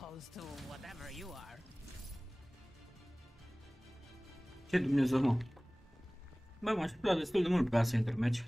opposed to whatever you are. Ce Dumnezeu, mă? Bă, m-aș plăcea destul de mult pe asta intermeci.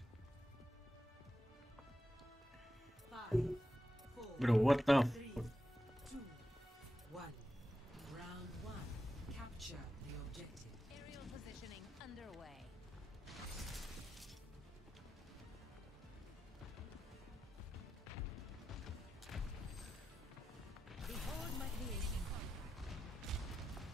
Five, four, Bro, what the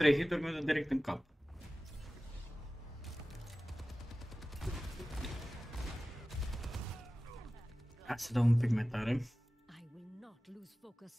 Trei hituri mi-au dat direct în cap. Hai să dau un pic mai tare. I will not lose focus.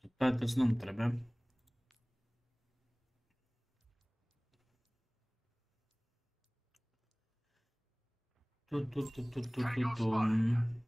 Subtitles nu-mi trebuie. Tu, tu, tu, tu, tu, tu, tu.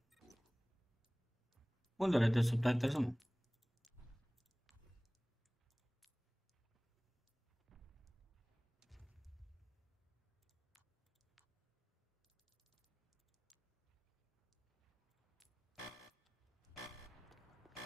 Unde le de subtitles, mă?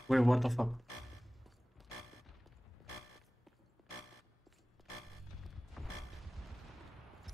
Wait, what the fuck?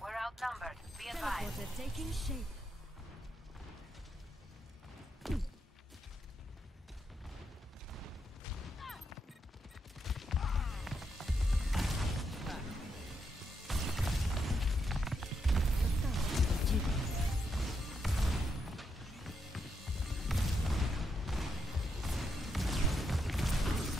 We're outnumbered. Be advised. Teleporter taking shape.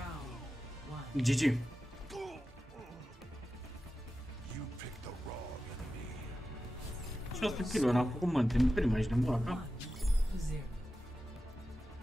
best round one. GG. You picked the wrong enemy. 6 kg n-a făcut mă, din prima ești nebun One acá. to zero.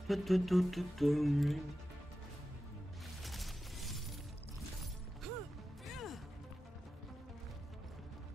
Tu, tu, tu, tu, tu.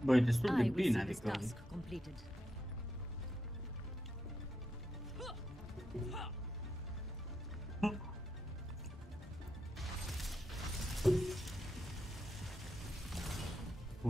Băi, destul de I will bine, see this adică... task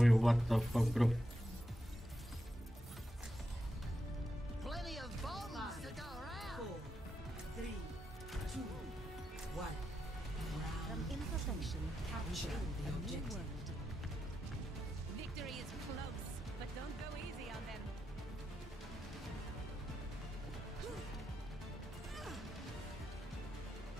Ui, what the fuck, bro.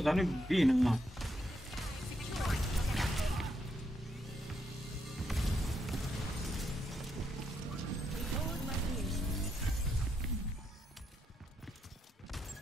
Bă, dar nu-i bine, mă. Behold my creation.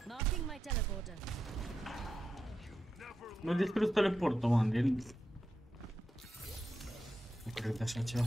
Marking my teleporter. Nu distrus teleportul, mă, din... Nu cred de așa ceva.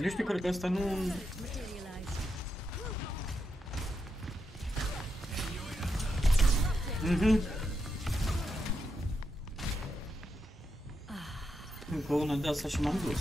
Nu știu, cred că asta nu... Materialized. Mhm. Încă una de asta și m-am dus.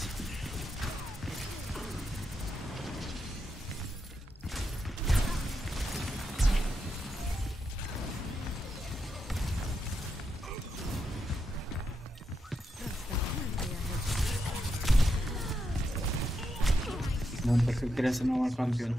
Bun, perfect, trebuie să mă iau campion.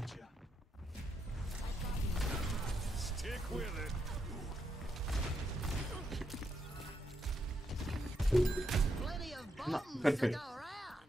Stick with it. Plenty of No, bombs to perfect. go around.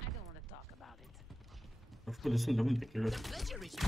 I don't want to talk about it. Au făcut destul de multe kill Pleasure is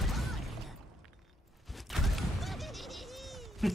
mine.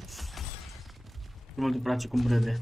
Nu mult îmi place cum râde.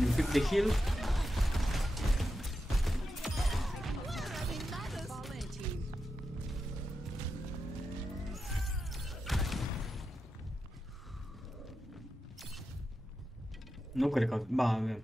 Un pic de heal. Nu cred că... Ba, avem.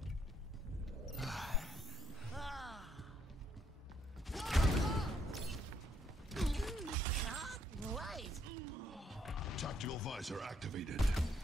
Tactical visor activated.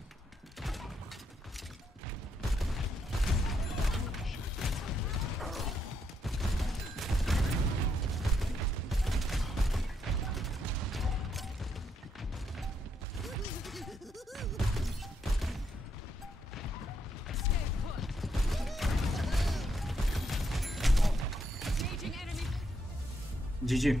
GG.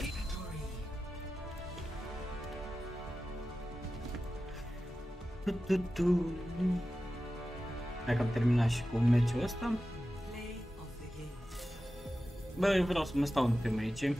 Victory. Tu, tu, tu. Hai că am terminat și cu meciul ăsta. Play of the game. Bă, eu vreau să mă stau în prima aici.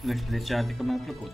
Nu știu de ce, adică mi-a plăcut.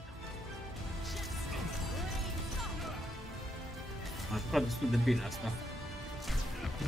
M-a jucat destul de bine asta.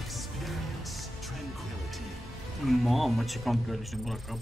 Experience tranquility. Mamă, ce campion ești în la cap.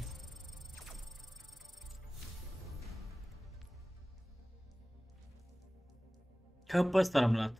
Că pe ăsta l-am luat.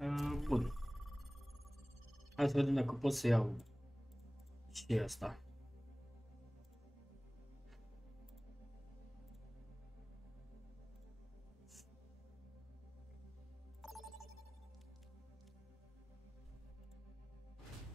Uh, bun. Hai să vedem dacă pot să iau și asta.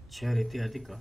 Ce are tea, adică?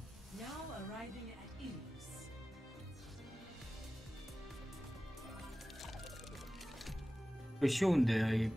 Păi și unde ai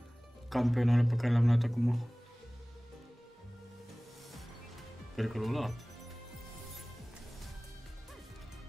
campionul pe care l-am luat acum? Cred că l-am luat.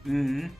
Mhm.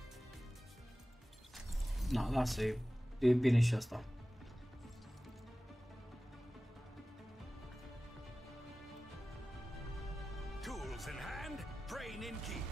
Na, lasă, e, e bine și asta. Tools in hand, brain in key.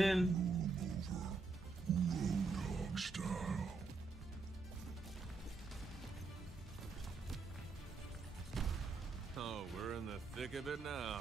E... Dog style. Thick of it now.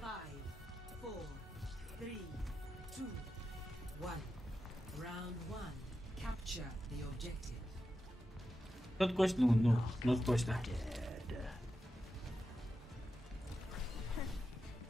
Five, four, three, two, one. Round one. Capture the objective. Tot cu ăștia, nu, nu, nu cu.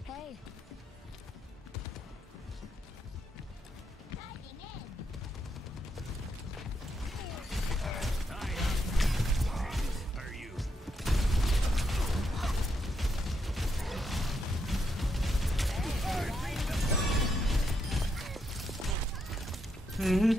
Hey, Mhm.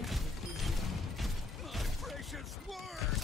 Precious word!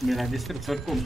Mi l-a distrus oricum.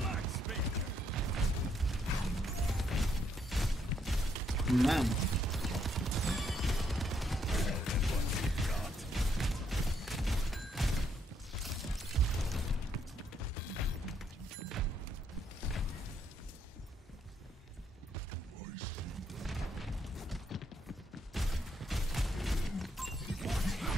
Mamă.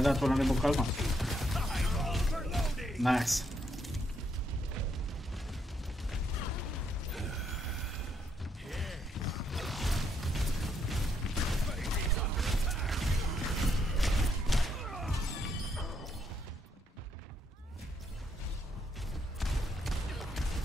Mi-a dat una de bocal, mă. Overloading! Nice.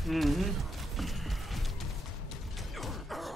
Mhm.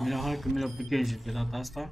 Bine, hai că mi l-a protejat de data asta.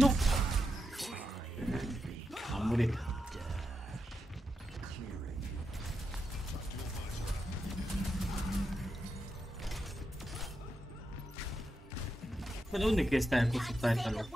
のハムレター ¿De dónde que está el consulta de salud?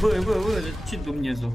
Ви, ви, ви, летіть до внизу.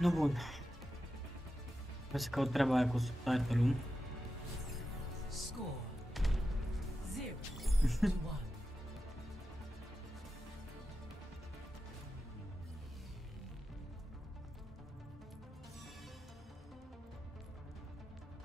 Ну вон. Ось кого треба якусь субтайтлу.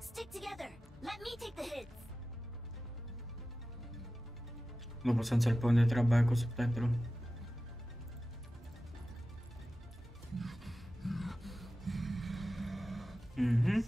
Stick together. Let me take the hits. Dopo senza il ponte treba ecco sottotitolo. Mm-hmm.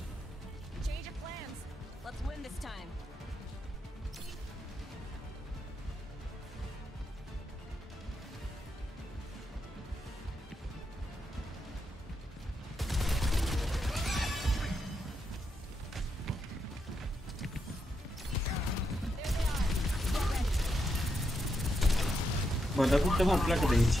Bă, dar cum te mă pleacă de aici?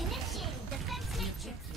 Initiating defense matrix.